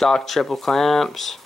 stock triple clamps.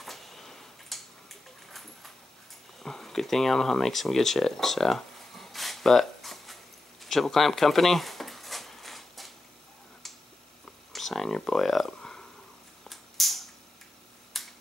Good thing Yamaha makes some good shit, so. But, triple clamp company, sign your boy up.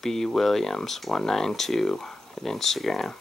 B Williams 192 at Instagram.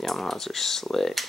Yamahas are slick.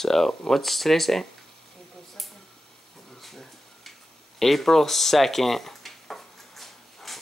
So, what's today's date? April 2nd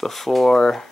before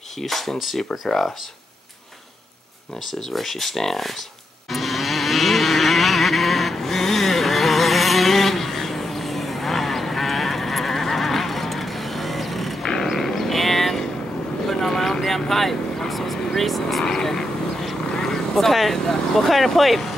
Houston Supercross. This is where she stands. And putting on my own damn pipe. I'm supposed to be racing this weekend. What all kind? good. What kind of pipe?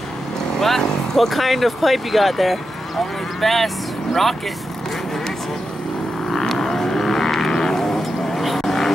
What? What kind of pipe you got there? Only the best. Rocket.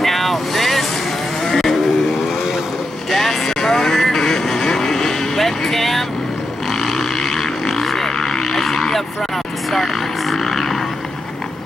Now this with gas motor, webcam. Shit, I should be up front off the start of this.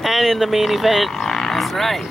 And in the main event. That's right.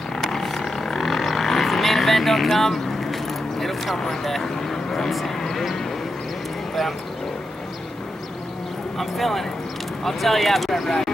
If the main event don't come, it'll come one day. You know what I'm saying? But I'm, I'm feeling it. I'll tell you after I ride.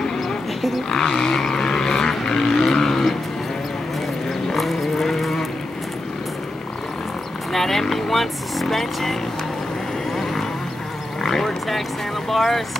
And that MB1 suspension, Vortex handlebars,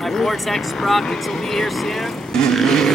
my Vortex sprockets will be here soon.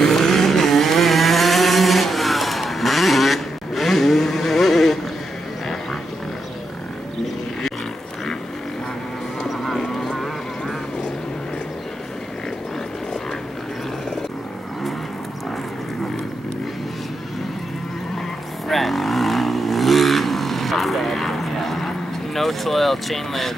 Toil chain lube.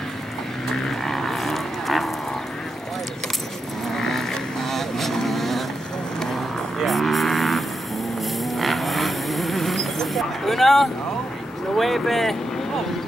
Uno, Nueve,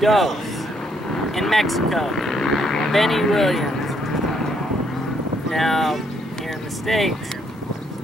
Dos, in Mexico, Beni Williams. Now, here in the States,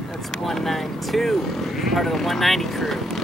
that's 192, part of the 190 crew.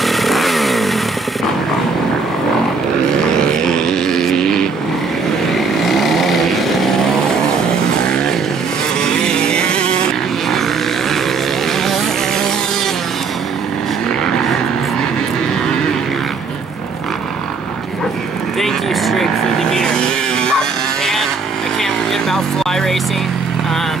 Thank you, Strick, for the gear. And I can't forget about fly racing. Um,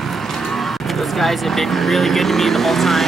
those guys have been really good to me the whole time.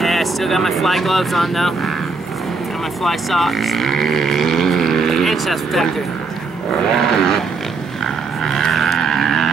Yeah, I got my fly gloves on though. Got my fly socks. And chest protector.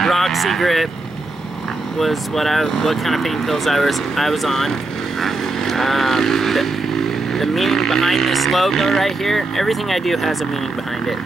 Roxy grip was what I what kind of pain pills I was I was on. Um, the, the meaning behind this logo right here, everything I do has a meaning behind it.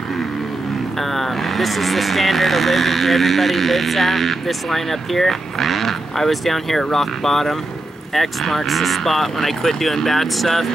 Um, this is the standard of living everybody lives at, this line up here. I was down here at rock bottom. X marks the spot when I quit doing bad stuff.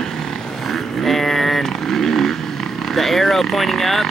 And the arrow pointing up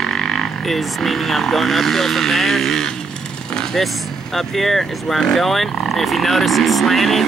is meaning I'm going uphill from there. This up here is where I'm going. And if you notice it's slanted,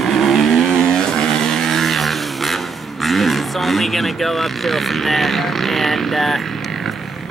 it's only gonna go uphill from there. And uh,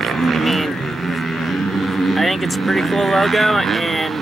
I mean, I think it's a pretty cool logo, and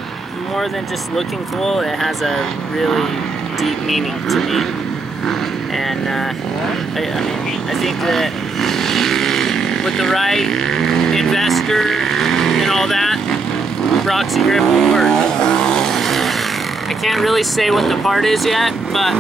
more than just looking cool, it has a really deep meaning to me. And uh, I, I think that with the right investor and all that, Roxy Grip will work. I can't really say what the part is yet, but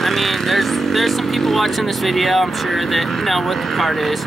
I mean, there's there's some people watching this video, I'm sure that know what the part is,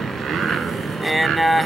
and uh,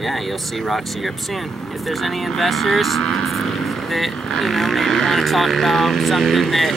yeah, you'll see Roxy Grip soon. If there's any investors that you know maybe want to talk about something that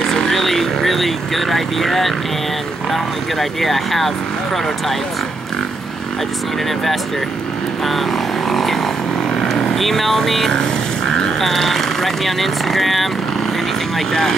is a really really good idea, and not only good idea, I have prototypes. I just need an investor. Um, you can email me, uh, write me on Instagram, anything like that.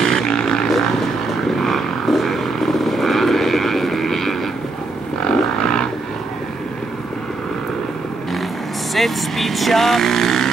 Sid Speed Shop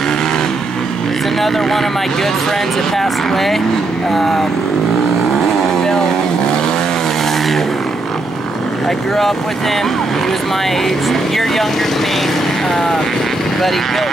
is another one of my good friends that passed away. Um, Bill. I grew up with him. He was my age, year younger than me, um, but he built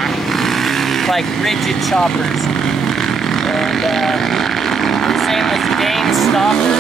like rigid choppers. And uh, his name was Dane Stalker.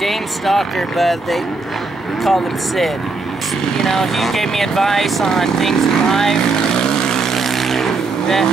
Dane Stalker, but they called him Sid. You know, he gave me advice on things in life that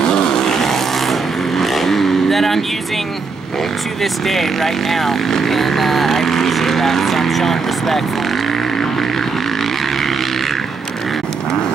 that I'm using to this day right now, and uh, I appreciate that. So I'm showing respect for him.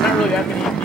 Not really that many people.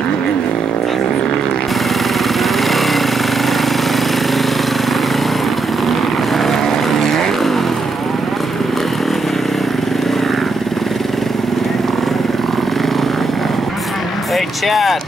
Chad,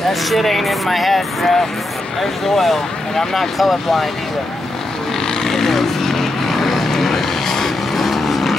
that shit ain't in my head, bro. There's oil, and I'm not colorblind either.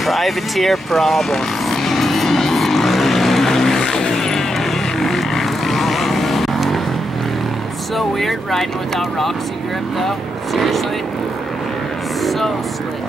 Privateer problem. So weird riding without Roxy grip though. Seriously. So slick.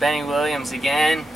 Beni Williams again.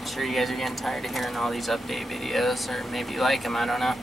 I'm sure you guys are getting tired of hearing all these update videos, or maybe you like them, I don't know.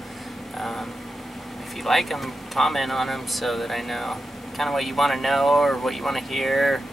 Um, if you like them, comment on them so that I know kind of what you want to know or what you want to hear.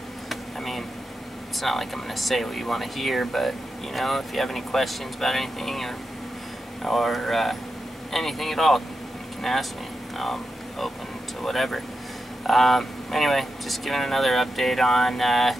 I mean, it's not like I'm gonna say what you want to hear, but you know, if you have any questions about anything or or uh, anything at all, you can ask me. I'm open to whatever. Um, anyway, just giving another update on. Uh,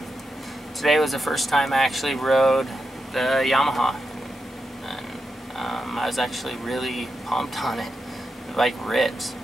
today was the first time I actually rode the Yamaha, and um, I was actually really pumped on it. The bike rips.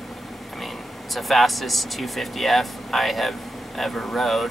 I mean, it's the fastest 250F I have ever rode.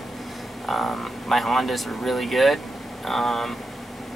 Um, my Hondas were really good, um,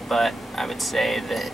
but I would say that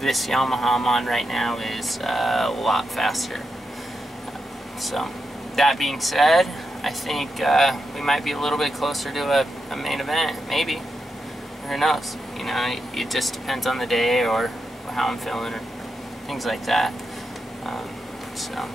this Yamaha I'm on right now is uh, a lot faster. So, that being said, I think uh, we might be a little bit closer to a, a, main event, maybe. Who knows? You know, it just depends on the day or how I'm feeling or things like that. Um, so,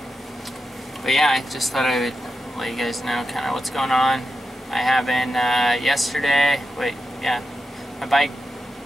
but yeah, I just thought I would let you guys know kind of what's going on. I haven't, uh, yesterday, wait, yeah, my bike,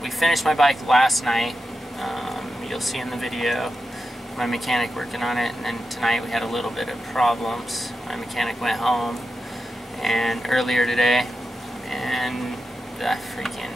we finished my bike last night. Um, you'll see in the video my mechanic working on it and then tonight we had a little bit of problems. My mechanic went home and earlier today and the freaking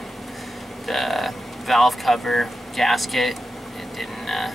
the valve cover gasket it didn't uh,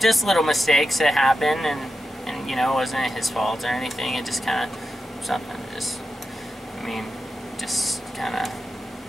just little mistakes that happen and and you know it wasn't his fault or anything. It just kind of something just I mean just kind of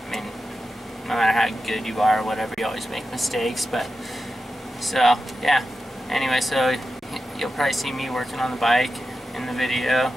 I mean no matter how good you are or whatever you always make mistakes but so, yeah. Anyway, so you'll probably see me working on the bike in the video.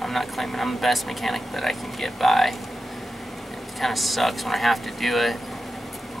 I'm not claiming I'm the best mechanic that I can get by. It kind of sucks when I have to do it,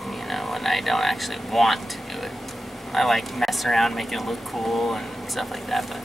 you know, when I don't actually want to do it. I like messing around, making it look cool and stuff like that, but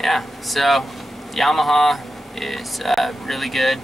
yeah. So, Yamaha is uh, really good.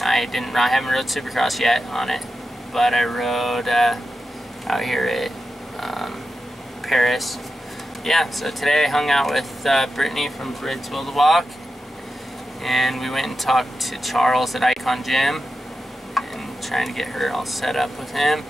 I didn't, I haven't rode Supercross yet on it, but I rode uh, out here at Perris. Yeah, so today I hung out with uh, Brittany from Brid's Will Walk, and we went and talked to Charles at Icon Gym, and trying to get her all set up with him.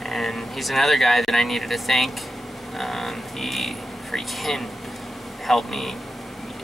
And he's another guy that I needed to thank. Um, he freaking helped me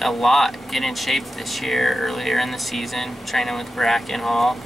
a lot get in shape this year earlier in the season, training with Bracken Hall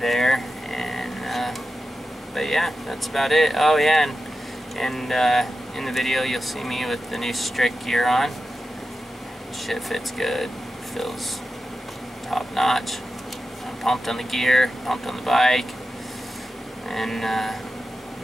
there, and uh, but yeah, that's about it. Oh yeah, and and uh, in the video you'll see me with the new strict gear on. Shit fits good feels top notch I'm pumped on the gear pumped on the bike and uh,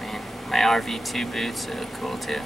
man my RV2 boots are cool too.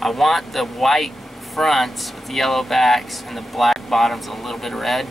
I want the white fronts with the yellow backs and the black bottoms and a little bit of red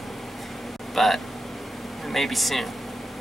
but maybe soon.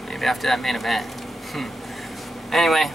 Maybe after that main event. Anyway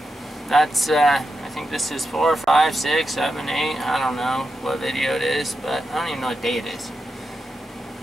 that's uh, think this is four, five, six, seven, eight. I don't know what video it is, but I don't even know what day it is.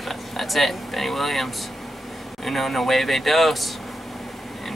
But that's it. Beni Williams. Uno nueve dos. In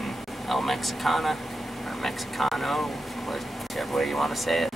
El Mexicana. Or Mexicano. Whichever way you want to say it.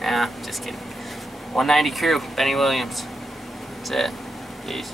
Nah, just kidding. 190 crew. Beni Williams. That's it. Peace.